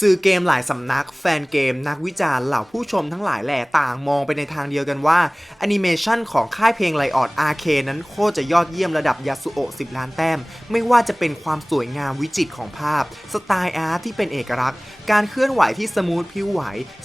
สื่อเกมหลายสำนัก แฟนเกม นักวิจารณ์เหล่าผู้ชมทั้งหลายแหล่ต่างมองไปในทางเดียวกันว่าแอนิเมชันของค่ายเพลงไลออดอาร์เคนั้นโคตรจะยอดเยี่ยมระดับยาสุโอะ10 ล้านแต้ม ไม่ว่าจะเป็นความสวยงามวิจิตรของภาพ สไตล์อาร์ตที่เป็นเอกลักษณ์ การเคลื่อนไหวที่สมูทพิ้วไหว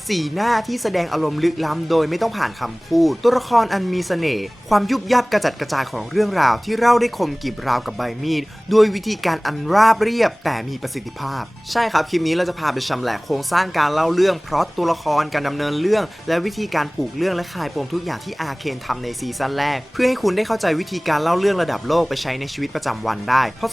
สีหน้าที่แสดงอารมณ์ลึกล้ำโดยไม่ต้องผ่านคำพูด ตัวละครอันมีเสน่ห์ความยุบยับกระจัดกระจายของเรื่องราวที่เล่าได้คมกริบราวกับใบมีดโดยวิธีการอันราบเรียบ แต่มีประสิทธิภาพ ใช่ครับคลิปนี้เราจะพาไปชำแหละโครงสร้างการเล่าเรื่องพล็อตตัวละครการดำเนินเรื่อง และวิธีการผูกเรื่องและคลายปมทุกอย่างที่อาเคนทำในซีซั่นแรก เพื่อให้คุณได้เข้าใจวิธีการเล่าเรื่องระดับโลกไปใช้ในชีวิตประจำวันได้ เพราะ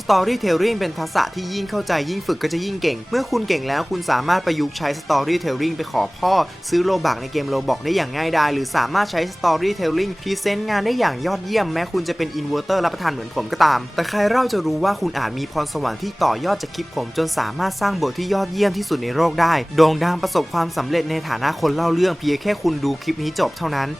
Storytelling เป็นทักษะที่ยิ่งเข้าใจยิ่งฝึกก็จะยิ่งเก่ง เมื่อคุณเก่งแล้วคุณสามารถประยุกต์ใช้ Storytelling ไปขอพ่อ ซื้อโลบักในเกมโลบอกได้อย่างง่ายดายหรือสามารถใช้ Storytelling พรีเซนต์งานได้อย่างยอดเยี่ยมแม้คุณจะเป็นอินเวอร์เตอร์รับประทานเหมือนผมก็ตาม แต่ใครเล่าจะรู้ว่าคุณอาจมีพรสวรรค์ที่ต่อยอดจากคลิปผมจนสามารถสร้างบทที่ยอดเยี่ยมที่สุดในโลกได้ โด่งดังประสบความสำเร็จในฐานะคนเล่าเรื่องเพียงแค่คุณดูคลิปนี้จบเท่านั้น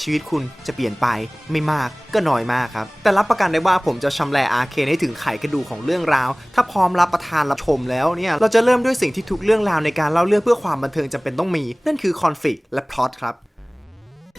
ชีวิตคุณจะเปลี่ยนไปไม่มากก็น้อยมากครับ แต่รับประกันได้ว่าผมจะชำแหละอาเคนให้ถึงไขกระดูของเรื่องราว ถ้าพร้อมรับประทานรับชมแล้วเนี่ย เราจะเริ่มด้วยสิ่งที่ทุกเรื่องราวในการเล่าเรื่องเพื่อความบันเทิงจำเป็นต้องมี นั่นคือคอนฟ lict และพล็อตครับ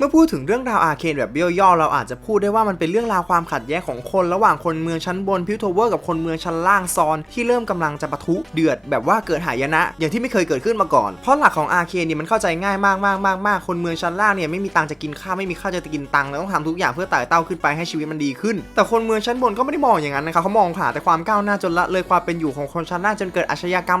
เมื่อพูดถึงเรื่องราวอาเคนแบบเบี้ยวย่อเราอาจจะพูดได้ว่ามันเป็นเรื่องราวความขัดแย้งของคน ระหว่างคนเมืองชั้นบนพิวโทเวอร์กับคนเมืองชั้นล่างซอน ที่เริ่มกำลังจะปะทุเดือดแบบว่าเกิดหายนะ อย่างที่ไม่เคยเกิดขึ้นมาก่อน เพราะหลักของอาเคนเนี่ยมันเข้าใจง่ายมากมากมากมากคนเมืองชั้นล่างเนี่ยไม่มีตังค์จะกินข้าวไม่มีข้าวจะกินตังค์แล้วต้องทำทุกอย่างเพื่อไต่เต้าขึ้นไปให้ชีวิตมันดีขึ้น แต่คนเมืองชั้นบนก็ไม่ได้มองอย่างนั้นนะครับเขามองหาแต่ความก้าวหน้าจนละเลยความเป็นอยู่ของคนชั้นล่างจนเกิดอาชญากรรม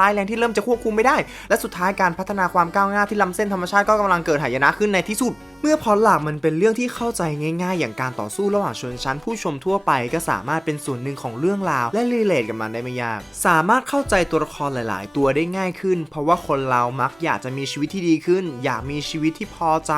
ร้ายแรงที่เริ่มจะควบคุมไม่ได้ และสุดท้ายการพัฒนาความก้าวหน้าที่ล้ำเส้นธรรมชาติก็กำลังเกิดหายนะขึ้นในที่สุด เมื่อพอหลักมันเป็นเรื่องที่เข้าใจง่าย ๆ อย่างการต่อสู้ระหว่างชนชั้นผู้ชมทั่วไปก็สามารถเป็นส่วนหนึ่งของเรื่องราว และรีเลทกับมันได้ไม่ยาก สามารถเข้าใจตัวละครหลาย ๆ ตัวได้ง่ายขึ้น เพราะว่าคนเรามักอยากจะมีชีวิตที่ดีขึ้น อยากมีชีวิตที่พอใจ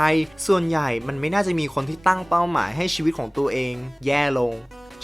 ส่วนใหญ่มันไม่น่าจะมีคนที่ตั้งเป้าหมายให้ชีวิตของตัวเอง แย่ลง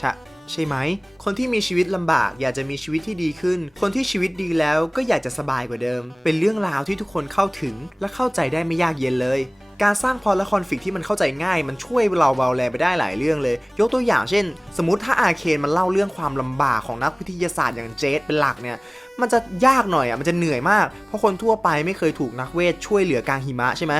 ชะใช่ไหม คนที่มีชีวิตลำบากอยากจะมีชีวิตที่ดีขึ้น คนที่ชีวิตดีแล้วก็อยากจะสบายกว่าเดิม เป็นเรื่องราวที่ทุกคนเข้าถึงและเข้าใจได้ไม่ยากเย็นเลย การสร้างพอและคอนฟ lict ที่มันเข้าใจง่าย มันช่วยเราเบาแรงไปได้หลายเรื่องเลย ยกตัวอย่างเช่น สมมติถ้าอาเคนมันเล่าเรื่องความลำบากของนักวิทยาศาสตร์อย่างเจสเป็นหลักเนี่ย มันจะยากหน่อยอะมันจะเหนื่อยมาก เพราะคนทั่วไปไม่เคยถูกนักเวทช่วยเหลือกลางหิมะใช่ไหม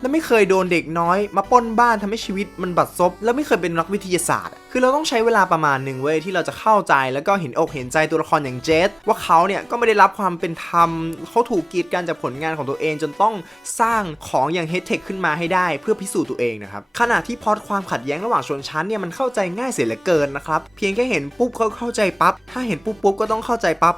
แล้วไม่เคยโดนเด็กน้อยมาป้นบ้านทำให้ชีวิตมันบัดซบแล้วไม่เคยเป็นนักวิทยาศาสตร์ คือเราต้องใช้เวลาประมาณหนึ่งเว้ยที่เราจะเข้าใจแล้วก็เห็นอกเห็นใจตัวละครอย่างเจสว่าเขาเนี่ยก็ไม่ได้รับความเป็นธรรมเขาถูกกีดกันจากผลงานของตัวเองจนต้องสร้างของอย่างเฮดเทคขึ้นมาให้ได้ เพื่อพิสูจน์ตัวเองนะครับขณะที่พอตความขัดแย้งระหว่างชนชั้นเนี่ยมันเข้าใจง่ายเสียเหลือเกินนะครับเพียงแค่เห็นปุ๊บเขาเข้าใจปั๊บถ้าเห็นปุ๊บปุ๊บก็ต้องเข้าใจปั๊บ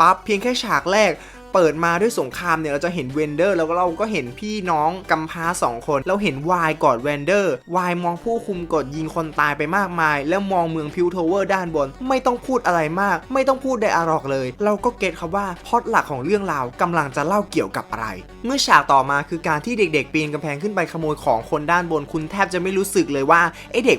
ปั๊บเพียงแค่ฉากแรก เปิดมาด้วยสงครามเนี่ยเราจะเห็นเวนเดอร์แล้วก็เราก็เห็นพี่น้องกำพร้าสองคน เราเห็นวายกอดเวนเดอร์วายมองผู้คุมกดยิงคนตายไปมากมาย แล้วมองเมืองพิวโทเวอร์ด้านบน ไม่ต้องพูดอะไรมาก ไม่ต้องพูดไดอะล็อกเลย เราก็เก็ตครับว่าพอตหลักของเรื่องราวกำลังจะเล่าเกี่ยวกับอะไร เมื่อฉากต่อมาคือการที่เด็กๆ ปีนกำแพงขึ้นไปขโมยของคนด้านบนคุณแทบจะไม่รู้สึกเลยว่าไอเด็ก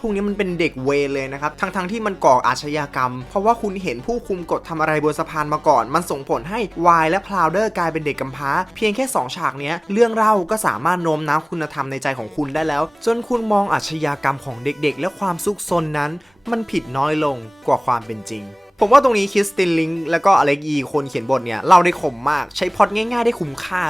พวกนี้มันเป็นเด็กเวรเลยนะครับทั้งๆที่มันก่ออาชญากรรม เพราะว่าคุณเห็นผู้คุมกฎทำอะไรบนสะพานมาก่อน มันส่งผลให้วายและพลาวเดอร์กลายเป็นเด็กกำพร้า เพียงแค่ 2 ฉากเนี้ยเรื่องเล่าก็สามารถโน้มน้าวคุณธรรมในใจของคุณได้แล้ว จนคุณมองอาชญากรรมของเด็กๆ และความซุกซนนั้น มันผิดน้อยลงกว่าความเป็นจริง ผมว่าตรงนี้คิสตินลิงแล้วก็อเล็กอีคนเขียนบทเนี่ยเล่าได้คมมาก ใช้พ็อตง่าย ๆ ได้คุ้มค่า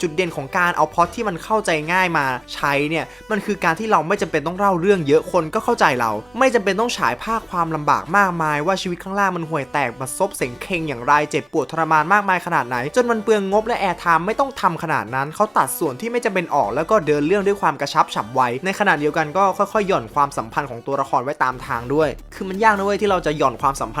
จุดเด่นของการเอาพ็อตที่มันเข้าใจง่ายมาใช้เนี่ยมันคือการที่เราไม่จำเป็นต้องเล่าเรื่องเยอะคนก็เข้าใจเรา ไม่จำเป็นต้องฉายภาพความลำบากมากมาย ว่าชีวิตข้างล่างมันห่วยแตกบัดซบเสงเคงอย่างไรเจ็บปวดทรมานมากมายขนาดไหน จนมันเปลืองงบและแอร์ไทม์ไม่ต้องทำขนาดนั้นเขาตัดส่วนที่ไม่จำเป็นออกแล้วก็เดินเรื่องด้วยความกระชับฉับไวในขณะเดียวกันก็ค่อยๆหย่อนความสัมพันธ์ของตัวละครไว้ตามทางด้วย คือมันยากนะเว้ยที่เราจะหย่อนความสัมพั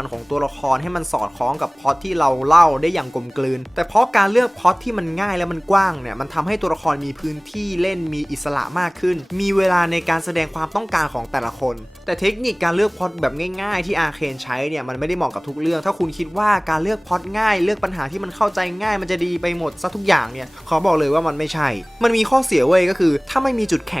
นธ์ของตัวละครให้มันสอดคล้องกับพ็อตที่เราเล่าได้อย่างกลมกลืน แต่เพราะการเลือกพ็อตที่มันง่ายและมันกว้างเนี่ยมันทำให้ตัวละครมีพื้นที่เล่นมีอิสระมากขึ้น มีเวลาในการแสดงความต้องการของแต่ละคน แต่เทคนิคการเลือกพ็อตแบบง่ายๆ ที่อาเคนใช้เนี่ยมันไม่ได้เหมาะกับทุกเรื่อง ถ้าคุณคิดว่าการเลือกพ็อตง่าย เลือกปัญหาที่มันเข้าใจง่ายมันจะดีไปหมดซะทุกอย่างเนี่ยขอบอกเลยว่ามันไม่ใช่ มันมีข้อเสียเว้ยก็คือ ถ้าไม่มีจุดแข็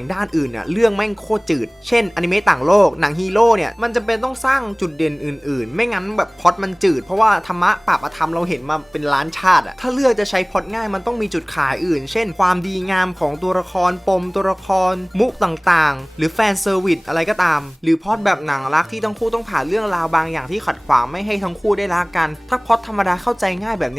งด้านอื่นเนี่ยเรื่องแม่งโคตรจืด เช่นอนิเมะต่างโลกหนังฮีโร่เนี่ยมันจำเป็นต้องสร้างจุดเด่นอื่นๆ ไม่งั้นแบบพล็อตมันจืด เพราะว่าธรรมะปรับอธรรมเราเห็นมาเป็นล้านชาติอะถ้าเลือกจะใช้พอตง่ายมันต้องมีจุดขายอื่น เช่น ความดีงามของตัวละครปมตัวละคร มุกต่างๆ หรือแฟนเซอร์วิสอะไรก็ตาม หรือพอตแบบหนังรักที่ทั้งคู่ต้องผ่านเรื่องราวบางอย่างที่ขัดขวางไม่ให้ทั้งคู่ได้รักกัน ถ้าพอตธรรมดาเข้าใจง่ายแบบเ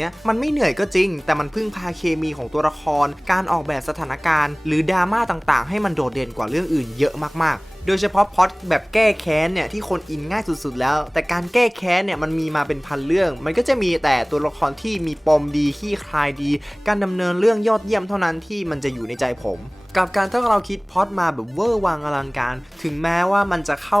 นี้ยมันไม่เหนื่อยก็จริง แต่มันพึ่งพาเคมีของตัวละคร การออกแบบสถานการณ์ หรือดราม่าต่างๆ ให้มันโดดเด่นกว่าเรื่องอื่นเยอะมากๆ โดยเฉพาะพอดแบบแก้แค้นเนี่ยที่คนอินง่ายสุดๆแล้ว แต่การแก้แค้นเนี่ยมันมีมาเป็นพันเรื่อง มันก็จะมีแต่ตัวละครที่มีปมดีขี้คลายดี การดำเนินเรื่องยอดเยี่ยมเท่านั้นที่มันจะอยู่ในใจผม กับการถ้าเราคิดพอตมาแบบเวอร์วังอลังการ ถึงแม้ว่ามันจะเข้า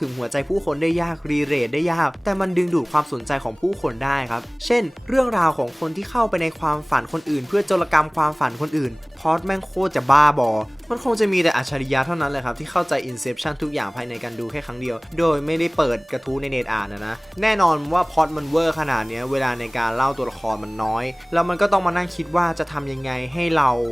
ถึงหัวใจผู้คนได้ยากรีเรทได้ยาก แต่มันดึงดูดความสนใจของผู้คนได้ครับ เช่น เรื่องราวของคนที่เข้าไปในความฝันคนอื่น เพื่อโจรกรรมความฝันคนอื่น พอตแม่งโคตรจะบ้าบอ มันคงจะมีแต่อัจฉริยะเท่านั้นเลยครับ ที่เข้าใจ Inception ทุกอย่างภายในการดูแค่ครั้งเดียว โดยไม่ได้เปิดกระทู้ในเน็ตอ่านนะนะ แน่นอนว่าพอตมันเวอร์ขนาดนี้เวลาในการเล่าตัวละครมันน้อย แล้วมันก็ต้องมานั่งคิดว่าจะทำยังไงให้เรา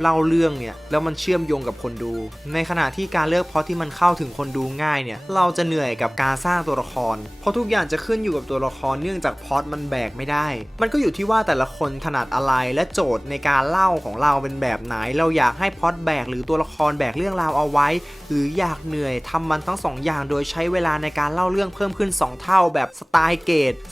เล่าเรื่องเนี่ยแล้วมันเชื่อมโยงกับคนดู ในขณะที่การเลือกพอที่มันเข้าถึงคนดูง่ายเนี่ยเราจะเหนื่อยกับการสร้างตัวละคร เพราะทุกอย่างจะขึ้นอยู่กับตัวละครเนื่องจากพอตมันแบกไม่ได้ มันก็อยู่ที่ว่าแต่ละคนถนัดอะไรและโจทย์ในการเล่าของเราเป็นแบบไหน เราอยากให้พอตแบกหรือตัวละครแบกเรื่องราวเอาไว้ หรืออยากเหนื่อยทำมันทั้งสองอย่าง โดยใช้เวลาในการเล่าเรื่องเพิ่มขึ้น 2 เท่าแบบสไตล์เกต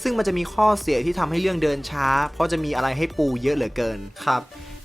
ซึ่งมันจะมีข้อเสียที่ทำให้เรื่องเดินช้า เพราะจะมีอะไรให้ปูเยอะเหลือเกินครับ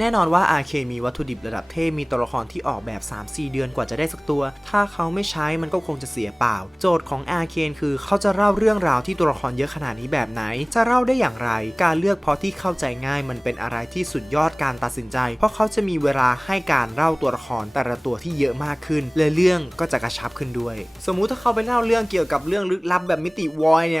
แน่นอนว่า RK มีวัตถุดิบระดับเทพมีตัวละครที่ออกแบบ 3-4 เดือนกว่าจะได้สักตัว ถ้าเขาไม่ใช้มันก็คงจะเสียเปล่า โจทย์ของ RK คือเขาจะเล่าเรื่องราวที่ตัวละครเยอะขนาดนี้แบบไหน จะเล่าได้อย่างไร การเลือกเพราะที่เข้าใจง่ายมันเป็นอะไรที่สุดยอดการตัดสินใจ เพราะเขาจะมีเวลาให้การเล่าตัวละครแต่ละตัวที่เยอะมากขึ้นและเรื่องก็จะกระชับขึ้นด้วย สมมุติถ้าเขาไปเล่าเรื่องเกี่ยวกับเรื่องลึกลับแบบมิติวอยเนี่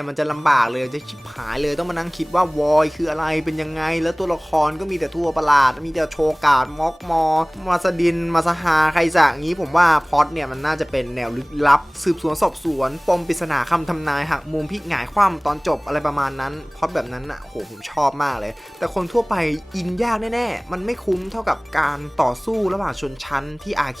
ยมันจะลำบากเลยจะชิบหายเลยต้องมานั่งคิดว่าวอยคืออะไรเป็นยังไง แล้วตัวละครก็มีแต่ทั่วประหลาดมีแต่โชกาดม็อกมอ มาสดิน มาสหาใครจากงี้ผมว่าพอดเนี่ยมันน่าจะเป็นแนวลึกลับ สืบสวนสอบสวน ปมปริศนาคำทำนายหักมุมพลิกหงายคว่ำตอนจบอะไรประมาณนั้นพอดแบบนั้นอะโหผมชอบมากเลย แต่คนทั่วไปอินยากแน่ๆ มันไม่คุ้มเท่ากับการต่อสู้ระหว่างชนชั้นที่อาเ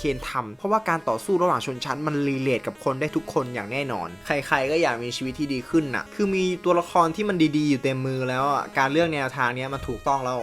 คนทำเพราะว่าการต่อสู้ระหว่างชนชั้นมันรีเลทกับคนได้ทุกคนอย่างแน่นอน ใครๆก็อยากมีชีวิตที่ดีขึ้นน่ะ คือมีตัวละครที่มันดีๆ อยู่เต็มมือแล้วอะ การเลือกแนวทางเนี้ยมันถูกต้องแล้ว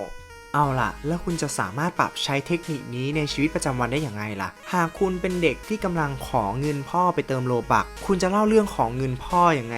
เอาล่ะ แล้วคุณจะสามารถปรับใช้เทคนิคนี้ในชีวิตประจำวันได้อย่างไรล่ะ หากคุณเป็นเด็กที่กำลังขอเงินพ่อไปเติมโลบัก คุณจะเล่าเรื่องของเงินพ่ออย่างไง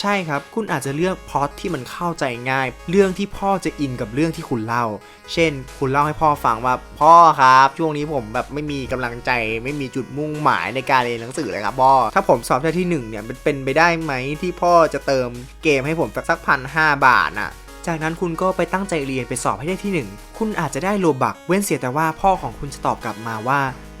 ใช่ครับ คุณอาจจะเลือกพล็อตที่มันเข้าใจง่าย เรื่องที่พ่อจะอินกับเรื่องที่คุณเล่า เช่น คุณเล่าให้พ่อฟังว่า พ่อครับ ช่วงนี้ผมแบบไม่มีกำลังใจ ไม่มีจุดมุ่งหมายในการเรียนหนังสือเลยครับพ่อ ถ้าผมสอบได้ที่หนึ่งเนี่ยมันเป็นไปได้ไหมที่พ่อจะเติมเกมให้ผมสักพันห้าบาทน่ะ จากนั้นคุณก็ไปตั้งใจเรียนไปสอบให้ได้ที่ 1 คุณอาจจะได้โลบัก เว้นเสียแต่ว่าพ่อของคุณจะตอบกลับมาว่า เ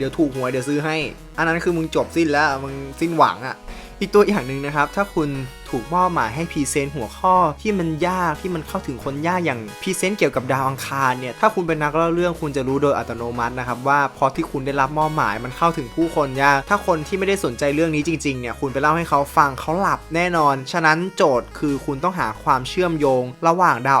ดี๋ยวถูกหวยเดี๋ยวซื้อให้ อันนั้นคือมึงจบสิ้นแล้วมึงสิ้นหวังอะ่ะ อีกตัวอย่างหนึ่งนะครับ ถ้าคุณถูกมอบหมายให้พรีเซนต์หัวข้อที่มันยากที่มันเข้าถึงคนยากอย่างพรีเซนต์เกี่ยวกับดาวอังคารเนี่ยถ้าคุณเป็นนักเล่าเรื่องคุณจะรู้โดยอัตโนมัตินะครับว่าพอที่คุณได้รับมอบหมายมันเข้าถึงผู้คนยากถ้าคนที่ไม่ได้สนใจเรื่องนี้จริงๆเนี่ยคุณไปเล่าให้เขาฟังเขาหลับแน่นอน ฉะนั้นโจทย์คือคุณต้องหาความเชื่อมโยง ระหว่างดาว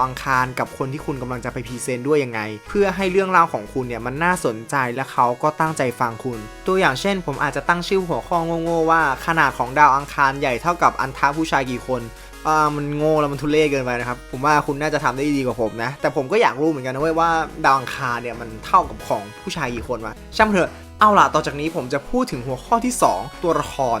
อังคารกับคนที่คุณกำลังจะไปพรีเซนต์ด้วยยังไง เพื่อให้เรื่องราวของคุณเนี่ยมันน่าสนใจและเขาก็ตั้งใจฟังคุณ ตัวอย่างเช่น ผมอาจจะตั้งชื่อหัวข้อโง่ๆว่า ขนาดของดาวอังคารใหญ่เท่ากับอันทะผู้ชายกี่คนอ่ามันโง่แล้วมันทุเรศเกินไปนะครับ ผมว่าคุณน่าจะทำได้ดีกว่าผมนะ แต่ผมก็อยากรู้เหมือนกันนะเว้ยว่าดาวอังคารเนี่ยมันเท่ากับของผู้ชายกี่คนวะช่างเถอะเอาล่ะ ต่อจากนี้ผมจะพูดถึงหัวข้อที่ 2 ตัวละคร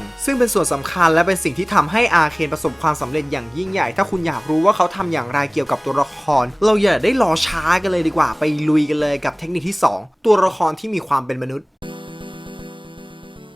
ซึ่งเป็นส่วนสำคัญและเป็นสิ่งที่ทำให้อาเคนประสบความสำเร็จอย่างยิ่งใหญ่ ถ้าคุณอยากรู้ว่าเขาทำอย่างไรเกี่ยวกับตัวละคร เราอย่าได้รอช้ากันเลยดีกว่า ไปลุยกันเลยกับเทคนิคที่ 2 ตัวละครที่มีความเป็นมนุษย์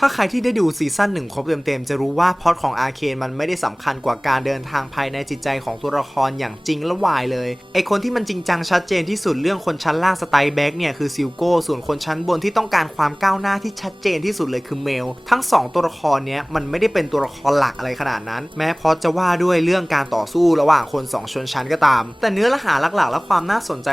ถ้าใครที่ได้ดูซีซั่นหนึ่งครบเต็มๆ จะรู้ว่าพอตของอาเคนมันไม่ได้สำคัญกว่าการเดินทางภายในจิตใจของตัวละครอย่างจริงและวายเลย ไอคนที่มันจริงจังชัดเจนที่สุดเรื่องคนชั้นล่างสไตล์แบ็กเนี่ยคือซิลโก้ส่วนคนชั้นบนที่ต้องการความก้าวหน้าที่ชัดเจนที่สุดเลยคือเมล ทั้ง 2 ตัวละครเนี้ยมันไม่ได้เป็นตัวละครหลักอะไรขนาดนั้น แม้พอจะว่าด้วยเรื่องการต่อสู้ระหว่างคน 2 ชนชั้นก็ตาม แต่เนื้อหาหลักๆ และความน่าสนใจ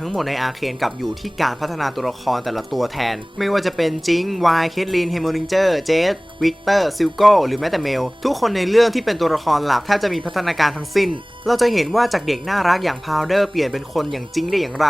ทั้งหมดในอาเคนกับอยู่ที่การพัฒนาตัวละครแต่ละตัวแทน ไม่ว่าจะเป็นจิงวายเคทลินเฮโมนิงเจอร์เจสวิกเตอร์ซิลโก้หรือแม้แต่เมล ทุกคนในเรื่องที่เป็นตัวละครหลักแทบจะมีพัฒนาการทั้งสิ้น เราจะเห็นว่าจากเด็กน่ารักอย่างพาวเดอร์เปลี่ยนเป็นคนอย่างจริงได้อย่างไร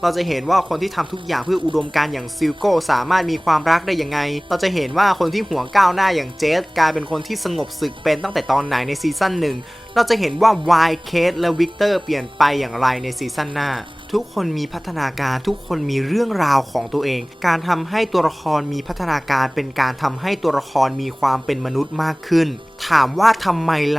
เราจะเห็นว่าคนที่ทำทุกอย่างเพื่ออุดมการอย่างซิลโก้สามารถมีความรักได้ยังไง เราจะเห็นว่าคนที่หัวก้าวหน้าอย่างเจสกลายเป็นคนที่สงบศึกเป็นตั้งแต่ตอนไหนในซีซั่นหนึ่งเราเราจะเห็นว่าวายเคสและวิกเตอร์เปลี่ยนไปอย่างไรในซีซั่นหน้า ทุกคนมีพัฒนาการทุกคนมีเรื่องราวของตัวเอง การทำให้ตัวละครมีพัฒนาการเป็นการทำให้ตัวละครมีความเป็นมนุษย์มากขึ้น ถามว่าทำไมเ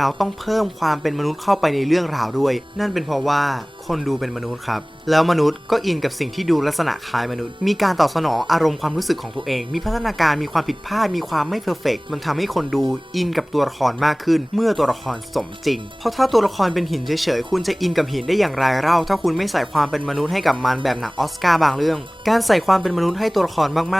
ราต้องเพิ่มความเป็นมนุษย์เข้าไปในเรื่องราวด้วย นั่นเป็นเพราะว่าคนดูเป็นมนุษย์ครับ แล้วมนุษย์ก็อินกับสิ่งที่ดูลักษณะคล้ายมนุษย์ มีการตอบสนองอารมณ์ความรู้สึกของตัวเอง มีพัฒนาการมีความผิดพลาด มีความไม่เพอร์เฟกมันทำให้คนดูอินกับตัวละครมากขึ้น เมื่อตัวละครสมจริง เพราะถ้าตัวละครเป็นหินเฉยๆ คุณจะอินกับหินได้อย่างไรเล่า ถ้าคุณไม่ใส่ความเป็นมนุษย์ให้กับมันแบบหนังออสการ์บางเรื่องการใส่ความเป็นมนุษย์ให้ตัวละครม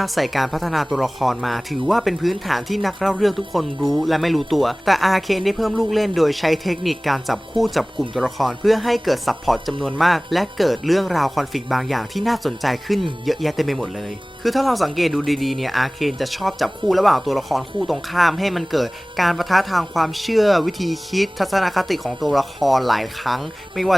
ากๆ ใส่การพัฒนาตัวละครมา ถือว่าเป็นพื้นฐานที่นักเล่าเรื่องทุกคนรู้และไม่รู้ตัว แต่อาร์เคนได้เพิ่มลูกเล่นโดยใช้เทคนิคการจับคู่จับกลุ่มตัวละคร เพื่อให้เกิดซัพพอร์ตจำนวนมาก และเกิดเรื่องราวคอนฟ lict บางอย่างที่น่าสนใจขึ้นเยอะแยะเต็มไปหมดเลย คือถ้าเราสังเกตดูดีๆเนี่ยอาร์เคนจะชอบจับคู่ระหว่างตัวละครคู่ตรงข้ามให้มันเกิดการประทะทางความเชื่อวิธีคิดทัศนคติของตัวละครหลายครั้ง ไม่ว่า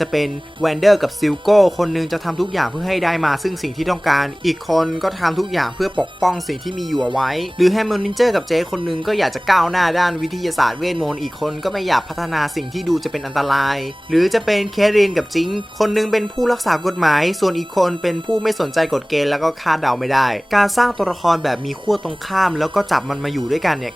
จะเป็นแวนเดอร์กับซิลโก้คนหนึงจะทำทุกอย่างเพื่อให้ได้มาซึ่งสิ่งที่ต้องการ อีกคนก็ทำทุกอย่างเพื่อปกป้องสิ่งที่มีอยู่เอาไว้ หรือแฮมเมอร์นินเจอร์กับเจคนหนึงก็อยากจะก้าวหน้าด้านวิทยาศาสตร์เวทมนต์อีกคนก็ไม่อยากพัฒนาสิ่งที่ดูจะเป็นอันตราย หรือจะเป็นเครินกับจิงคนหนึงเป็นผู้รักษากฎหมาย ส่วนอีกคนเป็นผู้ไม่สนใจกฎเกณฑ์แล้วก็คาดเดาไม่ได้การสร้างตัวละครแบบมีขั้วตรงข้าม แล้วก็จับมันมาอยู่ด้วยกันเนี่ย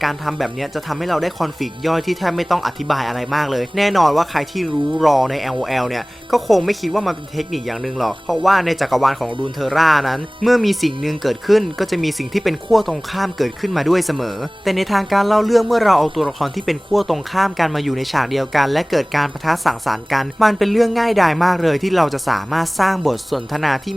การทำแบบนี้จะทำให้เราได้คอนฟ lict ย่อยที่แทบไม่ต้องอธิบายอะไรมากเลย แน่นอนว่าใครที่รู้รอใน LOL เนี่ยก็คงไม่คิดว่ามันเป็นเทคนิคอย่างหนึ่งหรอก เพราะว่าในจักรวาลของรูนเทอร่านั้น เมื่อมีสิ่งหนึ่งเกิดขึ้น ก็จะมีสิ่งที่เป็นขั้วตรงข้ามเกิดขึ้นมาด้วยเสมอ แต่ในทางการเล่าเรื่องเมื่อเราเอาตัวละครที่เป็นขั้วตรงข้ามกันมาอยู่ในฉากเดียวกัน และเกิดการประทะสังสรรค์กัน มันเป็นเรื่องง่ายดายมากเลยที่เราจะสามารถสร้างบทสนทนาที่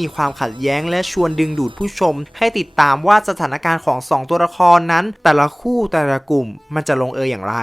มีความขัดแย้ง และชวนดึงดูดผู้ชมให้ติดตามว่าสถานการณ์ของสองตัวละครนั้น แต่ละคู่แต่ละกลุ่มมันจะลงเอยอย่างไร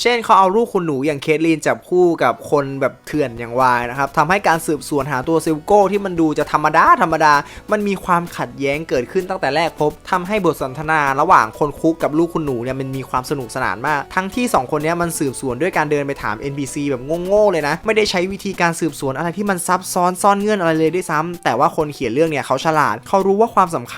เช่นเขาเอาลูกคุณหนูอย่างเคทลีนจับคู่กับคนแบบเถื่อนอย่างวายนะครับทำให้การสืบสวนหาตัวซิลโก้ที่มันดูจะธรรมดาธรรมดา มันมีความขัดแย้งเกิดขึ้นตั้งแต่แรกพบทำให้บทสนทนาระหว่างคนคุกกับลูกคุณหนูเนี่ยมันมีความสนุกสนานมาก ทั้งที่สองคนนี้มันสืบสวนด้วยการเดินไปถาม NPC แบบโง่ๆเลยนะ ไม่ได้ใช้วิธีการสืบสวนอะไรที่มันซับซ้อนซ่อนเงื่อนอะไรเลยด้วยซ้ำแต่ว่าคนเขียนเรื่องเนี่ยเขาฉลาด เขารู้ว่าความสำคัญ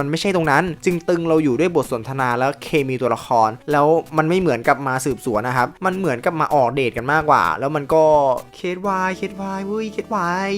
มันไม่ใช่ตรงนั้น จึงตึงเราอยู่ด้วยบทสนทนาแล้วเคมีตัวละคร แล้วมันไม่เหมือนกับมาสืบสวนนะครับ มันเหมือนกับมาออกเดทกันมากกว่า แล้วมันก็เคสวายเคสวายเว้ยเคสวาย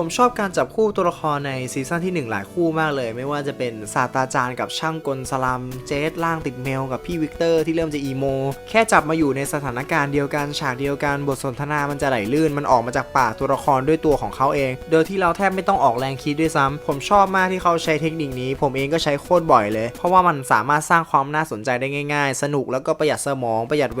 ผมชอบการจับคู่ตัวละครในซีซั่นที่ 1 หลายคู่มากเลย ไม่ว่าจะเป็นศาสตราจารย์กับช่างกลสลัม เจสล่างติดเมลกับพี่วิกเตอร์ที่เริ่มจะอีโม แค่จับมาอยู่ในสถานการณ์เดียวกันฉากเดียวกันบทสนทนามันจะไหลลื่น มันออกมาจากปากตัวละครด้วยตัวของเขาเอง โดยที่เราแทบไม่ต้องออกแรงคิดด้วยซ้ำผมชอบมากที่เขาใช้เทคนิคนี้ ผมเองก็ใช้โคตรบ่อยเลย เพราะว่ามันสามารถสร้างความน่าสนใจได้ง่าย ๆ สนุกแล้วก็ประหยัดสมองประหยัดเ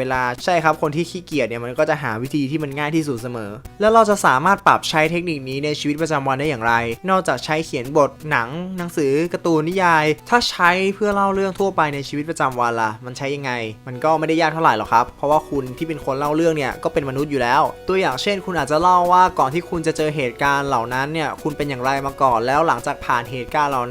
วลาใช่ครับคนที่ขี้เกียจเนี่ยมันก็จะหาวิธีที่มันง่ายที่สุดเสมอ แล้วเราจะสามารถปรับใช้เทคนิคนี้ในชีชีวิตประจำวันได้อย่างไร นอกจากใช้เขียนบทหนัง หนังสือการ์ตูนนิยาย ถ้าใช้เพื่อเล่าเรื่องทั่วไปในชีวิตประจำวันล่ะ มันใช้ยังไง มันก็ไม่ได้ยากเท่าไหร่หรอกครับ เพราะว่าคุณที่เป็นคนเล่าเรื่องเนี่ยก็เป็นมนุษย์อยู่แล้ว ตัวอย่างเช่น คุณอาจจะเล่าว่าก่อนที่คุณจะเจอเหตุการณ์เหล่านั้นเนี่ยคุณเป็นอย่างไรมาก่อน แล้วหลังจากผ่านเหตุการณ์เหล่า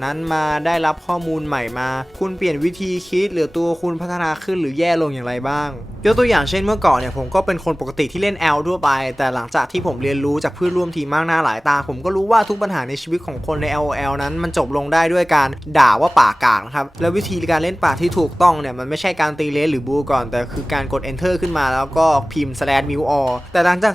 นั้นมาได้รับข้อมูลใหม่มา คุณเปลี่ยนวิธีคิดหรือตัวคุณพัฒนาขึ้นหรือแย่ลงอย่างไรบ้างยกตัวอย่างเช่นเมื่อก่อนเนี่ยผมก็เป็นคนปกติที่เล่น L ทั่วไป แต่หลังจากที่ผมเรียนรู้จากเพื่อนร่วมทีมมากหน้าหลายตาผมก็รู้ว่าทุกปัญหาในชีวิตของคนใน LOL นั้น มันจบลงได้ด้วยการด่าว่าป่ากากนะครับ แล้ววิธีการเล่นป่าที่ถูกต้องเนี่ย มันไม่ใช่การตีเลสหรือบูก่อน แต่คือการกด enter ขึ้นมาแล้วก็พิมพ์ slash mute all แต่หลังจาก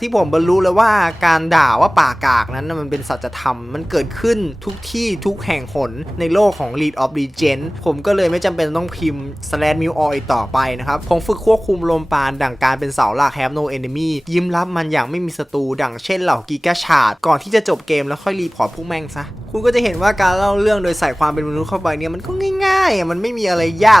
ที่ผมบรรลุแล้วว่าการด่าว่าป่ากากนั้นมันเป็นสัจธรรม มันเกิดขึ้นทุกที่ทุกแห่งหนในโลกของ Lead of Legends ผมก็เลยไม่จำเป็นต้องพิมพ์ slash mute all อีกต่อไปนะครับผมฝึกควบคุมลมปานดั่งการเป็นเสาหลัก have no enemy ยิ้มรับมันอย่างไม่มีศัตรูดั่งเช่นเหล่ากิกาชาดก่อนที่จะจบเกมแล้วค่อยรีพอร์ตพวกแม่งซะ คุณก็จะเห็นว่าการเล่าเรื่องโดยใส่ความเป็นมนุษย์เข้าไปเนี่ยมันก็ง่ายๆอะมันไม่มีอะไรยาก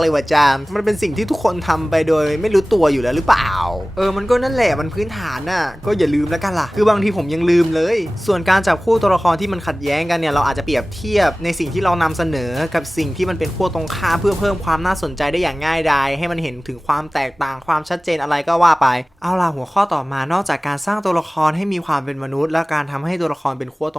เลยว่ะจาม มันเป็นสิ่งที่ทุกคนทำไปโดยไม่รู้ตัวอยู่แล้วหรือเปล่า เออ มันก็นั่นแหละ มันพื้นฐานน่ะ ก็อย่าลืมแล้วกันล่ะ คือบางทีผมยังลืมเลย ส่วนการจับคู่ตัวละครที่มันขัดแย้งกันเนี่ย เราอาจจะเปรียบเทียบในสิ่งที่เรานำเสนอกับสิ่งที่มันเป็นขั้วตรงข้ามเพื่อเพิ่มความน่าสนใจได้อย่างง่ายดายให้มันเห็นถึงความแตกต่างความชัดเจนอะไรก็ว่าไป เอาล่ะหัวข้อต่อมานอกจากการสร้างตัวละครให้มีความเป็นมนุษย์ และการทำให้ตัวละครเป็นขั้วต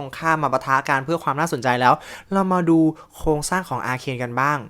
รงข้ามมาปะทะกันเพื่อความน่าสนใจแล้ว เรามาดูโครงสร้างของอาเคนกันบ้าง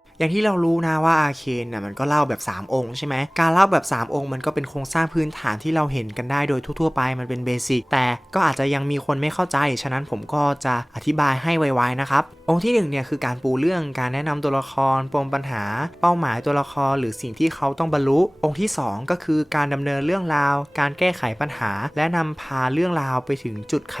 อย่างที่เรารู้นะว่าอาเคนน่ะมันก็เล่าแบบ 3 องค์ใช่ไหมการเล่าแบบ 3 องค์มันก็เป็นโครงสร้างพื้นฐานที่เราเห็นกันได้โดยทั่วๆไปมันเป็นเบสิกแต่ก็อาจจะยังมีคนไม่เข้าใจ ฉะนั้นผมก็จะอธิบายให้ไวๆนะครับ องค์ที่หนึ่งเนี่ยคือการปูเรื่องการแนะนำตัวละครปมปัญหา เป้าหมายตัวละครหรือสิ่งที่เขาต้องบรรลุ องค์ที่สองก็คือการดำเนินเรื่องราว การแก้ไขปัญหา และนำพาเรื่องราวไปถึงจุดไคล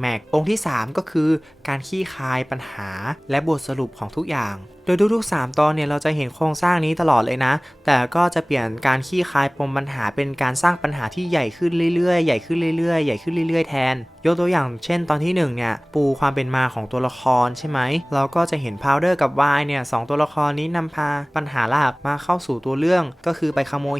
แม็กองค์ที่สามก็คือการขี้คายปัญหา และบทสรุปของทุกอย่างโดยทุกๆ 3 ตอนเนี่ยเราจะเห็นโครงสร้างนี้ตลอดเลยนะ แต่ก็จะเปลี่ยนการขี้คายปมปัญหาเป็นการสร้างปัญหาที่ใหญ่ขึ้นเรื่อยๆ ใหญ่ขึ้นเรื่อยๆ ใหญ่ขึ้นเรื่อยๆ แทน ยกตัวอย่างเช่นตอนที่1เนี่ยปูความเป็นมาของตัวละครใช่ไหม เราก็จะเห็นพาวเดอร์กับวายเนี่ยสองตัวละครนี้นำพาปัญหาหลักมาเข้าสู่ตัวเรื่อง ก็คือไปขโมย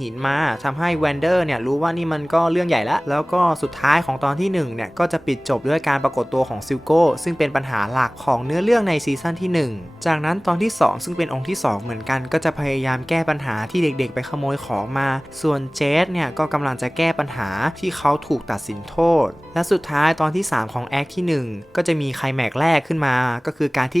หินมาทำให้แวนเดอร์เนี่ยรู้ว่านี่มันก็เรื่องใหญ่ล้วแล้วก็สุดท้ายของตอนที่ 1 เนี่ย ก็จะปิดจบด้วยการปรากฏตัวของซิลโก้ซึ่งเป็นปัญหาหลักของเนื้อเรื่องในซีซั่นที่ 1 จากนั้นตอนที่ 2 ซึ่งเป็นองค์ที่ 2 เหมือนกัน ก็จะพยายามแก้ปัญหาที่เด็กๆ ไปขโมยของมา ส่วนเจสเนี่ยก็กำลังจะแก้ปัญหาที่เขาถูกตัดสินโทษ และสุดท้ายตอนที่ 3 ของแอคที่ 1 ก็จะมีไคลแม็กแรกขึ้นมา ก็คือการที่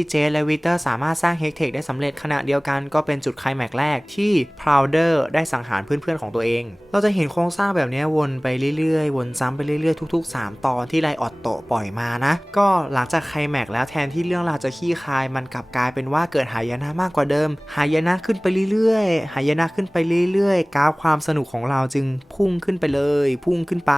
เจสและวิเตอร์สามารถสร้างเฮกเทคได้สำเร็จขณะเดียวกันก็เป็นจุดไคลแม็กแรกที่พราวเดอร์ได้สังหารเพื่อนๆของตัวเอง เราจะเห็นโครงสร้างแบบนี้วนไปเรื่อยๆ วนซ้ำไปเรื่อยๆ ทุก ๆ 3 ตอนที่ไลออตโตปล่อยมานะ ก็หลังจากไคลแม็กแล้วแทนที่เรื่องราวจะขี้คายมันกลับกลายเป็นว่าเกิดหายนะมากกว่าเดิม หายนะขึ้นไปเรื่อยๆ หายนะขึ้นไปเรื่อยๆกราฟความสนุกของเราจึงพุ่งขึ้นไปเลย พุ่งขึ้นไป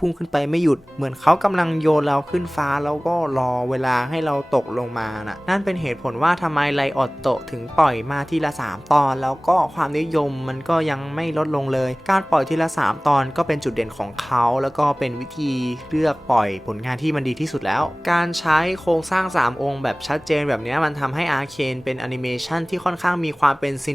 พุ่งขึ้นไปไม่หยุด เหมือนเขากำลังโยนเราขึ้นฟ้าแล้วก็รอเวลาให้เราตกลงมานะนั่นเป็นเหตุผลว่าทำไมไลออตโตถึงปล่อยมาทีละ 3 ตอน แล้วก็ความนิยมมันก็ยังไม่ลดลงเลย การปล่อยทีละ 3 ตอนก็เป็นจุดเด่นของเขาแล้วก็เป็นวิธีเลือกปล่อยผลงานที่มันดีที่สุดแล้ว การใช้โครงสร้าง 3 องค์แบบชัดเจนแบบนี้มันทำให้อาร์เคนเป็นแอนิเมชันที่ค่อนข้างมีความเป็นซี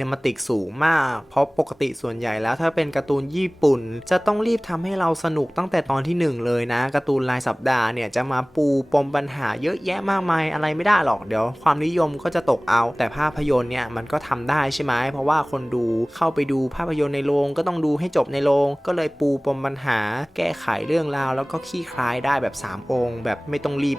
นิมาติกสูงมาก เพราะปกติส่วนใหญ่แล้วถ้าเป็นการ์ตูนญี่ปุ่น จะต้องรีบทำให้เราสนุกตั้งแต่ตอนที่ 1 เลยนะการ์ตูนรายสัปดาห์เนี่ยจะมาปูปมปัญหาเยอะแยะมากมายอะไรไม่ได้หรอกเดี๋ยวความนิยมก็จะตกเอา แต่ภาพยนตร์เนี่ยมันก็ทำได้ใช่ไหมเพราะว่าคนดูเข้าไปดูภาพยนตร์ในโรงก็ต้องดูให้จบในโรงก็เลยปูปมปัญหา แก้ไขเรื่องราว แล้วก็ขี้คลายได้แบบ 3 องค์ แบบไม่ต้องรีบ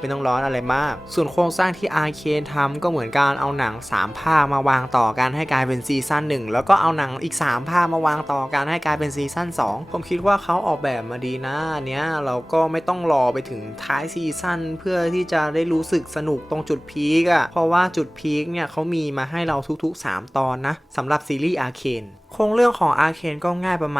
ไม่ต้องร้อนอะไรมาก ส่วนโครงสร้างที่อาร์เคนทำก็เหมือนการเอาหนัง 3 ภาคมาวางต่อกันให้กลายเป็นซีซั่น1แล้วก็เอาหนังอีก 3 ภาคมาวางต่อกันให้กลายเป็นซีซั่น2ผมคิดว่าเขาออกแบบมาดีนะเนี้ยเราก็ไม่ต้องรอไปถึงท้ายซีซั่นเพื่อที่จะได้รู้สึกสนุกตรงจุดพีคอะเพราะว่าจุดพีคเนี่ยเขามีมาให้เราทุกๆ 3 ตอนนะสำหรับซีรีส์อาเคน โครงเรื่องของอาเคนก็ง่ายประม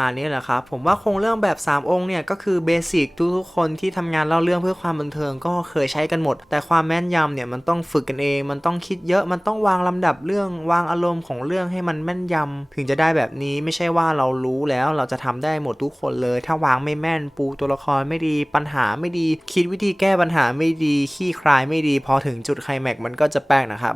าณนี้แหละครับ ผมว่าโครงเรื่องแบบ 3 องค์เนี่ย ก็คือเบสิกทุกๆคนที่ทำงานเล่าเรื่องเพื่อความบันเทิงก็เคยใช้กันหมด แต่ความแม่นยำเนี่ยมันต้องฝึกกันเอง มันต้องคิดเยอะมันต้องวางลำดับเรื่องวางอารมณ์ของเรื่องให้มันแม่นยำถึงจะได้แบบนี้ไม่ใช่ว่าเรารู้แล้วเราจะทำได้หมดทุกคนเลย ถ้าวางไม่แม่นปูตัวละครไม่ดีปัญหาไม่ดี คิดวิธีแก้ปัญหาไม่ดีขี้คลายไม่ดี พอถึงจุดไคลแม็กซ์มันก็จะแปลกนะครับ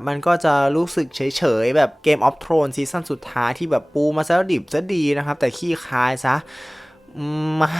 มันก็จะรู้สึกเฉยๆแบบเกมออฟทรอนซีซั่นสุดท้ายที่แบบปูมาซะดิบซะดีนะครับ แต่ขี้คลายซะมา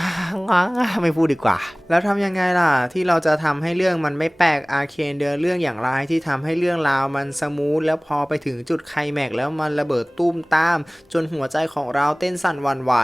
ไม่พูดดีกว่า แล้วทำยังไงล่ะ ที่เราจะทำให้เรื่องมันไม่แปลกอาเคนเดินเรื่องอย่างไรที่ทำให้เรื่องราวมันสมูทแล้วพอไปถึงจุดไคลแม็กแล้วมันระเบิดตุ้มตาม จนหัวใจของเราเต้นสั่นวันไหว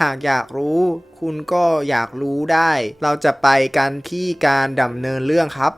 หากอยากรู้ คุณก็อยากรู้ได้ เราจะไปกันที่การดำเนินเรื่องครับ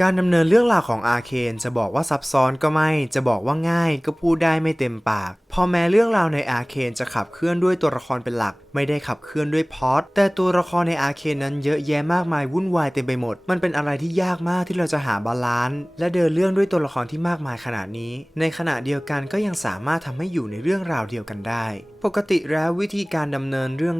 การดำเนินเรื่องราวของอาเคนจะบอกว่าซับซ้อนก็ไม่ จะบอกว่าง่ายก็พูดได้ไม่เต็มปาก พอแม้เรื่องราวในอาเคนจะขับเคลื่อนด้วยตัวละครเป็นหลัก ไม่ได้ขับเคลื่อนด้วยพอตแต่ตัวละครในอาเคนนั้นเยอะแยะมากมายวุ่นวายเต็มไปหมด มันเป็นอะไรที่ยากมากที่เราจะหาบาลานซ์และเดินเรื่องด้วยตัวละครที่มากมายขนาดนี้ ในขณะเดียวกันก็ยังสามารถทำให้อยู่ในเรื่องราวเดียวกันได้ ปกติแล้ววิธีการดำเนินเรื่อง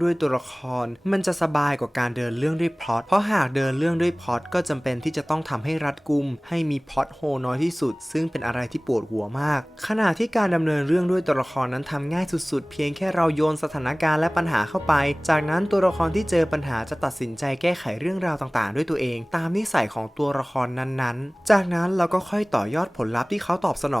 ด้วยตัวละคร มันจะสบายกว่าการเดินเรื่องด้วยพล็อตเพราะหากเดินเรื่องด้วยพล็อตก็จำเป็นที่จะต้องทำให้รัดกุม ให้มีพล็อตโฮน้อยที่สุด ซึ่งเป็นอะไรที่ปวดหัวมาก ขณะที่การดำเนินเรื่องด้วยตัวละครนั้นทำง่ายสุดๆ เพียงแค่เราโยนสถานการณ์และปัญหาเข้าไป จากนั้นตัวละครที่เจอปัญหาจะตัดสินใจแก้ไขเรื่องราวต่างๆ ด้วยตัวเอง ตามนิสัยของตัวละครนั้นๆ จากนั้นเราก็ค่อยต่อยอดผลลัพธ์ที่เขาตอบสนอ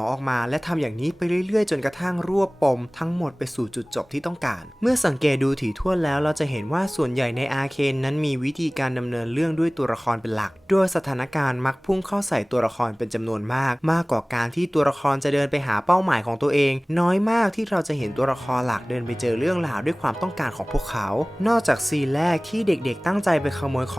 งออกมา และทำอย่างนี้ไปเรื่อยๆ จนกระทั่งรวบปมทั้งหมดไปสู่จุดจบที่ต้องการ เมื่อสังเกตดูถี่ถ้วนแล้วเราจะเห็นว่าส่วนใหญ่ในอาเคนนั้นมีวิธีการดำเนินเรื่องด้วยตัวละครเป็นหลักโดยสถานการณ์มักพุ่งเข้าใส่ตัวละครเป็นจำนวนมาก มากกว่าการที่ตัวละครจะเดินไปหาเป้าหมายของตัวเอง น้อยมากที่เราจะเห็นตัวละครหลักเดินไปเจอเรื่องราวด้วยความต้องการของพวกเขา นอกจากซีนแรกที่เด็กๆ ตั้งใจไปขโมยข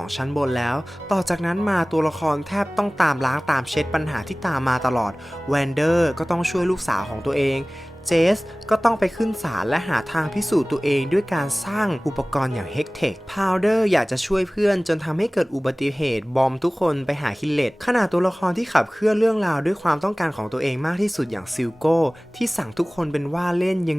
องชั้นบนแล้ว ต่อจากนั้นมาตัวละครแทบต้องตามล้างตามเช็ดปัญหาที่ตามมาตลอด แวนเดอร์ก็ต้องช่วยลูกสาวของตัวเอง เจสก็ต้องไปขึ้นศาลและหาทางพิสูจน์ตัวเองด้วยการสร้างอุปกรณ์อย่างเฮกเทคพาวเดอร์อยากจะช่วยเพื่อนจนทำให้เกิดอุบัติเหตุบอมทุกคนไปหาคิลเลตขนาดตัวละครที่ขับเคลื่อนเรื่องราวด้วยความต้องการของตัวเองมากที่สุดอย่างซิลโก้ ที่สั่งทุกคนเป็นว่าเล่นยัง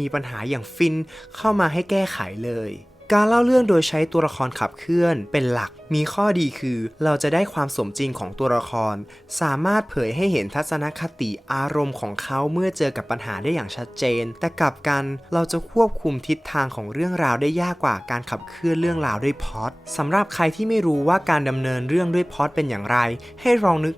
มีปัญหาอย่างฟินเข้ามาให้แก้ไขเลย การเล่าเรื่องโดยใช้ตัวละครขับเคลื่อนเป็นหลัก มีข้อดีคือเราจะได้ความสมจริงของตัวละคร สามารถเผยให้เห็นทัศนคติอารมณ์ของเขาเมื่อเจอกับปัญหาได้อย่างชัดเจน แต่กลับกันเราจะควบคุมทิศทางของเรื่องราวได้ยากกว่าการขับเคลื่อนเรื่องราวด้วยพอตสำหรับใครที่ไม่รู้ว่าการดำเนินเรื่องด้วยพอตเป็นอย่างไร ให้ลองนึก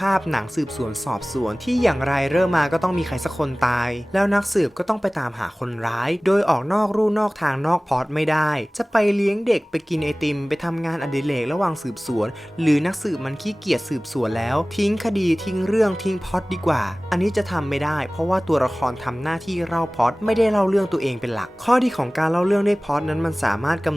ภาพหนังสืบสวนสอบสวนที่อย่างไรเริ่มมาก็ต้องมีใครสักคนตาย แล้วนักสืบก็ต้องไปตามหาคนร้าย โดยออกนอกรูนอกทางนอกพอตไม่ได้ จะไปเลี้ยงเด็กไปกินไอติม ไปทำงานอดิเรกระหว่างสืบสวน หรือนักสืบมันขี้เกียจสืบสวนแล้ว ทิ้งคดีทิ้งเรื่องทิ้งพอตดีกว่า อันนี้จะทำไม่ได้ เพราะว่าตัวละครทำหน้าที่เล่าพอตไม่ได้เล่าเรื่องตัวเองเป็นหลัก ข้อดีของการเล่าเรื่องด้วยพอตนั้นมันสามารถกำ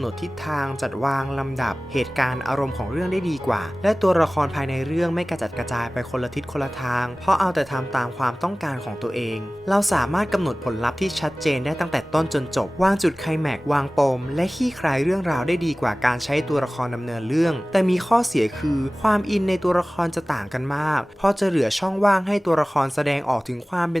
หนดทิศทางจัดวางลำดับ เหตุการณ์อารมณ์ของเรื่องได้ดีกว่า และตัวละครภายในเรื่องไม่กระจัดกระจายไปคนละทิศคนละทาง เพราะเอาแต่ทำตามความต้องการของตัวเอง เราสามารถกำหนดผลลัพธ์ที่ชัดเจนได้ตั้งแต่ต้นจนจบวางจุดไคลแม็กวางปม และขี้คลายเรื่องราวได้ดีกว่าการใช้ตัวละครดำเนินเรื่องแต่มีข้อเสียคือความอินในตัวละครจะต่างกันมาก เพราะจะเหลือช่องว่างให้ตัวละครแสดงออกถึงความเป็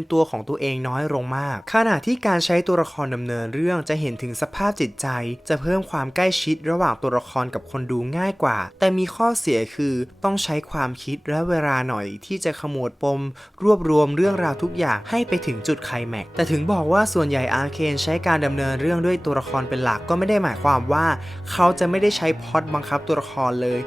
นตัวของตัวเองน้อยลงมาก ขณะที่การใช้ตัวละครดำเนินเรื่องจะเห็นถึงสภาพจิตใจ จะเพิ่มความใกล้ชิดระหว่างตัวละครกับคนดูง่ายกว่า แต่มีข้อเสียคือต้องใช้ความคิดและเวลาหน่อยที่จะขมวดปม รวบรวมเรื่องราวทุกอย่างให้ไปถึงจุดไคลแม็กแต่ถึงบอกว่าส่วนใหญ่อาร์เคนใช้การดำเนินเรื่องด้วยตัวละครเป็นหลักก็ไม่ได้หมายความว่า เขาจะไม่ได้ใช้พอตบังคับตัวละครเลย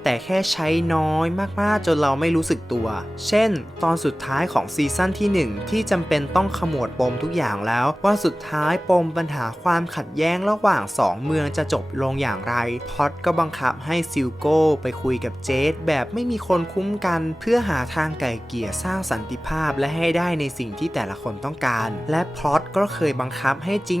แต่แค่ใช้น้อยมากๆจนเราไม่รู้สึกตัว เช่น ตอนสุดท้ายของซีซั่นที่ 1 ที่จำเป็นต้องขมวดปมทุกอย่างแล้ว ว่าสุดท้ายปมปัญหาความขัดแย้งระหว่าง 2 เมืองจะจบลงอย่างไร พอตก็บังคับให้ซิลโก้ไปคุยกับเจสแบบไม่มีคนคุ้มกันเพื่อหาทางไก่เกี่ยสร้างสันติภาพและให้ได้ในสิ่งที่แต่ละคนต้องการ และพอตก็เคยบังคับให้จิง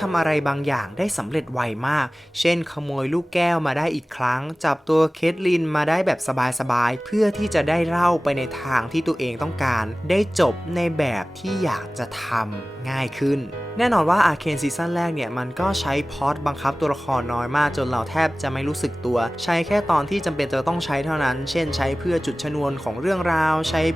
ทำอะไรบางอย่างได้สำเร็จไวมาก เช่น ขโมยลูกแก้วมาได้อีกครั้ง จับตัวเคทลินมาได้แบบสบายๆ เพื่อที่จะได้เล่าไปในทางที่ตัวเองต้องการ ได้จบในแบบที่อยากจะทำง่ายขึ้น แน่นอนว่าอาเคนซีซั่นแรกเนี่ย มันก็ใช้พอตบังคับตัวละครน้อยมากจนเราแทบจะไม่รู้สึกตัว ใช้แค่ตอนที่จำเป็นจะต้องใช้เท่านั้น เช่น ใช้เพื่อจุดชนวนของเรื่องราว ใช้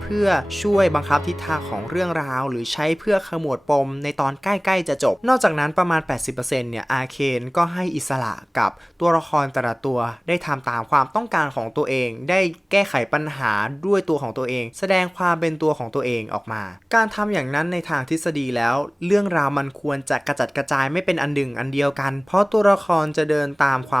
เพื่อช่วยบังคับทิศทางของเรื่องราว หรือใช้เพื่อขมวดปมในตอนใกล้ๆจะจบ นอกจากนั้นประมาณ 80%เนี่ยอาเคนก็ให้อิสระกับตัวละครแต่ละตัวได้ทำตามความต้องการของตัวเอง ได้แก้ไขปัญหาด้วยตัวของตัวเอง แสดงความเป็นตัวของตัวเองออกมา การทำอย่างนั้นในทางทฤษฎีแล้ว เรื่องราวมันควรจะกระจัดกระจายไม่เป็นอันหนึ่งอันเดียวกัน เพราะตัวละครจะเดินตามควา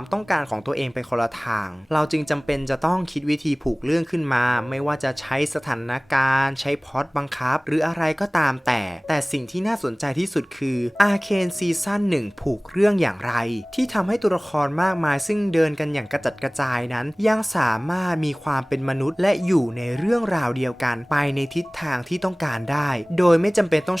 มต้องการของตัวเองไปคนละทาง เราจึงจำเป็นจะต้องคิดวิธีผูกเรื่องขึ้นมา ไม่ว่าจะใช้สถานการณ์ ใช้พอตบังคับ หรืออะไรก็ตามแต่ แต่สิ่งที่น่าสนใจที่สุดคืออาเคนซีซั่นหนึ่งผูกเรื่องอย่างไร ที่ทำให้ตัวละครมากมาย ซึ่งเดินกันอย่างกระจัดกระจายนั้น ยังสามารถมีความเป็นมนุษย์ และอยู่ในเรื่องราวเดียวกัน ไปในทิศทางที่ต้องการได้ โดยไม่จำเป็นต้อง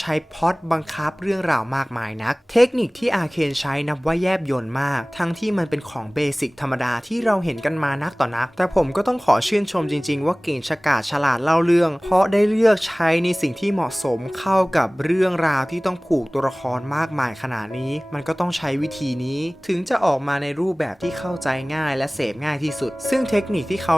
ใช้พอตบังคับเรื่องราวมากมายนัก เทคนิคที่อาเคนใช้นับว่าแยบยลมาก ทั้งที่มันเป็นของเบสิกธรรมดาที่เราเห็นกันมานักต่อนัก แต่ผมก็ต้องขอชื่นชมจริง ๆ ว่าเก่งฉกาจฉลาดเล่าเรื่อง เพราะได้เลือกใช้ในสิ่งที่เหมาะสมเข้ากับเรื่องราวที่ต้องผูกตัวละครมากมายขนาดนี้ มันก็ต้องใช้วิธีนี้ ถึงจะออกมาในรูปแบบที่เข้าใจง่ายและเสพง่ายที่สุด ซึ่งเทคนิคที่เขา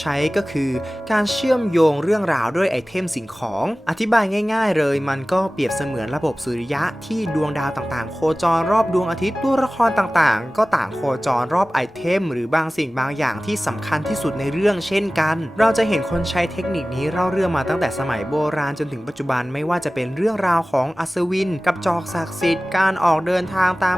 ใช้ก็คือ การเชื่อมโยงเรื่องราวด้วยไอเทมสิ่งของ อธิบายง่าย ๆ เลย มันก็เปรียบเสมือนระบบสุริยะที่ดวงดาวต่างๆ โคจรรอบดวงอาทิตย์ตัวละครต่างๆ ก็ต่างโคจรรอบไอเทม หรือบางสิ่งบางอย่างที่สำคัญที่สุดในเรื่องเช่นกัน เราจะเห็นคนใช้เทคนิคนี้เล่าเรื่องมาตั้งแต่สมัยโบราณจนถึงปัจจุบันไม่ว่าจะเป็นเรื่องราวของอัศวิน กับจอกศักดิ์สิทธิ์การออกเดินทางตาม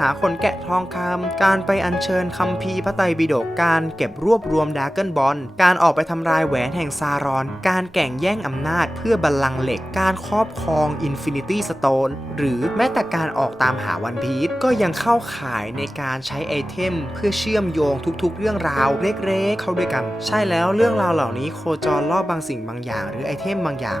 หาคนแกะทองคำการไปอัญเชิญคัมภีร์พระไตรปิฎกการเก็บรวบรวมดาร์เกิลบอลการออกไปทำลายแหวนแห่งซารอน การแก่งแย่งอำนาจเพื่อบัลลังก์เหล็กการครอบครองอินฟินิตี้สโตนหรือแม้แต่การออกตามหาวันพีชก็ยังเข้าข่ายในการใช้ไอเทม เพื่อเชื่อมโยงทุกๆ เรื่องราวเล็กๆ เข้าด้วยกัน ใช่แล้วเรื่องราวเหล่านี้โคจรรอบบางสิ่งบางอย่าง หรือไอเทมบางอย่าง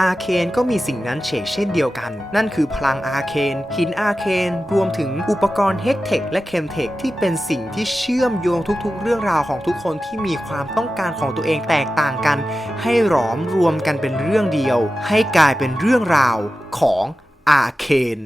อาเคนก็มีสิ่งนั้นเฉกเช่นเดียวกัน นั่นคือพลังอาเคนหินอาเคนรวมถึงอุปกรณ์เฮกเทคและเคมเทคที่เป็นสิ่งที่เชื่อมโยงทุกๆ เรื่องราวของทุกคนที่มีความต้องการของตัวเองแตกต่างกัน ให้หลอมรวมกันเป็นเรื่องเดียว ให้กลายเป็นเรื่องราวของอาเคน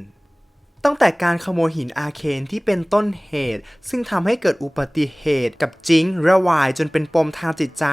ตั้งแต่การขโมยหินอาเคนที่เป็นต้นเหตุ ซึ่งทำให้เกิดอุบัติเหตุกับจิงระวายจนเป็นปมทางจิตใจ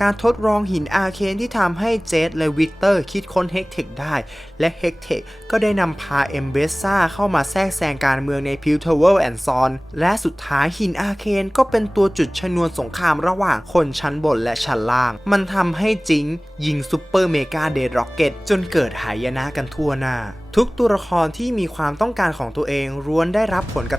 การทดลองหินอาเคนที่ทำให้เจสและวิกเตอร์คิดค้นเฮกเทคได้ และเฮกเทคก็ได้นำพาเอมเบซ่าเข้ามาแทรกแซงการเมืองในพิวเทเวลแอนด์ซอนและสุดท้ายหินอาเคนก็เป็นตัวจุดชนวนสงครามระหว่างคนชั้นบนและชั้นล่าง มันทำให้จิงยิงซูเปอร์เมกาเดดร็อกเก็ตจนเกิดหายนะกันทั่วหน้า ทุกตัวละครที่มีความต้องการของตัวเองร้วนได้รับผลกร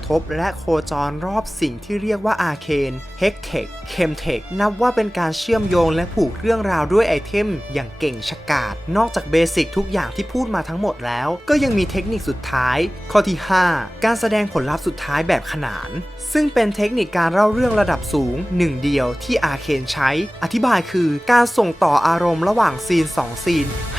ะทบและโคจรรอบสิ่งที่เรียกว่าอาเคนเฮกเทคเคมเทคนับว่าเป็นการเชื่อมโยงและผูกเรื่องราวด้วยไอเทมอย่างเก่งฉกาจนอกจากเบสิกทุกอย่างที่พูดมาทั้งหมดแล้ว ก็ยังมีเทคนิคสุดท้าย ข้อที่ 5 การแสดงผลลัพธ์สุดท้ายแบบขนาน ซึ่งเป็นเทคนิคการเล่าเรื่องระดับสูงหนึ่งเดียวที่อาเคนใช้ อธิบายคือการส่งต่ออารมณ์ระหว่างซีน 2 ซีน ใ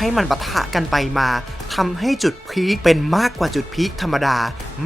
ห้มันปะทะกันไปมา ทำให้จุดพีคเป็นมากกว่าจุดพีคธรรมดา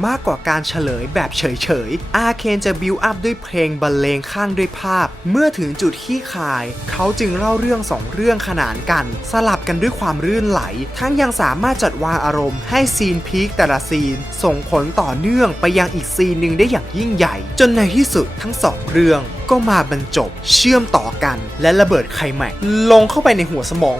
มากกว่าการเฉลยแบบเฉยๆ อาเคนจะบิวอัพด้วยเพลงบรรเลงข้างด้วยภาพ เมื่อถึงจุดที่คาย เขาจึงเล่าเรื่องสองเรื่องขนานกัน สลับกันด้วยความรื่นไหล ทั้งยังสามารถจัดวางอารมณ์ให้ซีนพีคแต่ละซีน ส่งผลต่อเนื่องไปยังอีกซีนหนึ่งได้อย่างยิ่งใหญ่ จนในที่สุดทั้งสองเรื่องก็มาบรรจบเชื่อมต่อกัน และระเบิดไคลแม็กลงเข้าไปในหัวสมอง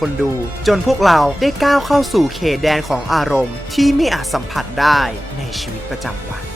คนดู จนพวกเราได้ก้าวเข้าสู่เขตแดนของอารมณ์ที่ไม่อาจสัมผัสได้ในชีวิตประจำวัน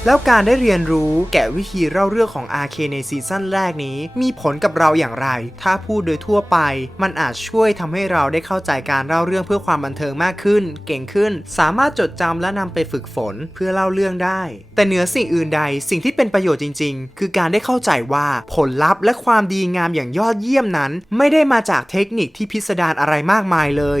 แล้วการได้เรียนรู้แกะวิธีเล่าเรื่องของ RK ในซีซั่นแรกนี้ มีผลกับเราอย่างไร ถ้าพูดโดยทั่วไป มันอาจช่วยทำให้เราได้เข้าใจการเล่าเรื่องเพื่อความบันเทิงมากขึ้น เก่งขึ้น สามารถจดจำและนำไปฝึกฝนเพื่อเล่าเรื่องได้ แต่เหนือสิ่งอื่นใด สิ่งที่เป็นประโยชน์จริง ๆ คือการได้เข้าใจว่าผลลัพธ์และความดีงามอย่างยอดเยี่ยมนั้น ไม่ได้มาจากเทคนิคที่พิสดารอะไรมากมายเลย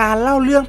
การเล่าเรื่อง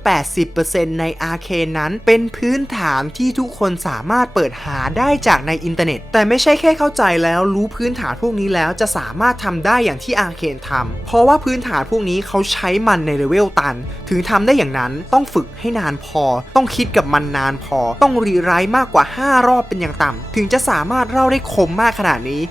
80%ใน RK นั้น เป็นพื้นฐานที่ทุกคนสามารถเปิดหาได้ได้จากในอินเทอร์เน็ต แต่ไม่ใช่แค่เข้าใจแล้วรู้พื้นฐานพวกนี้แล้วจะสามารถทำได้อย่างที่อาเคนทำเพราะว่าพื้นฐานพวกนี้เขาใช้มันในเลเวลตัน ถึงทำได้อย่างนั้นต้องฝึกให้นานพอ ต้องคิดกับมันนานพอ ต้องรีไรต์มากกว่า 5 รอบเป็นอย่างต่ำถึงจะสามารถเล่าได้คมมากขนาดนี้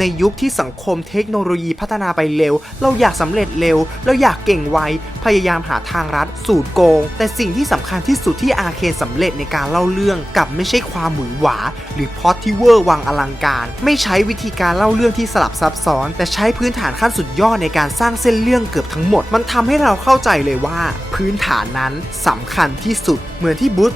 ในยุคที่สังคมเทคโนโลยีพัฒนาไปเร็ว เราอยากสำเร็จเร็ว เราอยากเก่งไว พยายามหาทางรัดสูตรโกง แต่สิ่งที่สำคัญที่สุดที่อาเคนสำเร็จในการเล่าเรื่องกับไม่ใช่ความหวือหวา หรือพอที่เวอร์วังอลังการ ไม่ใช้วิธีการเล่าเรื่องที่สลับซับซ้อน แต่ใช้พื้นฐานขั้นสุดยอดในการสร้างเส้นเรื่องเกือบทั้งหมด มันทำให้เราเข้าใจเลยว่า พื้นฐานนั้นสำคัญที่สุด เหมือนที่บูธ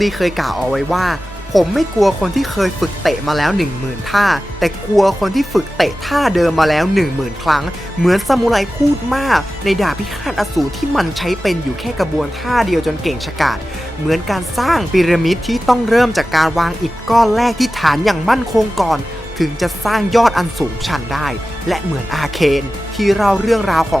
ลีเคยกล่าวเอาไว้ว่า ผมไม่กลัวคนที่เคยฝึกเตะมาแล้ว 10,000 ท่า แต่กลัวคนที่ฝึกเตะท่าเดิมมาแล้ว 10,000 ครั้ง เหมือนซามูไรพูดมาก ในดาบพิฆาตอสูรที่มันใช้เป็นอยู่แค่กระบวนท่าเดียวจนเก่งฉกาจเหมือนการสร้างพีระมิดที่ต้องเริ่มจากการวางอิฐก้อนแรกที่ฐานอย่างมั่นคงก่อน ถึงจะสร้างยอดอันสูงชันได้ และเหมือนอาเคนที่เล่าเรื่องราวขอ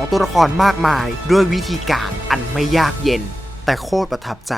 งตัวละครมากมาย ด้วยวิธีการอันไม่ยากเย็น แต่โคตรประทับใจ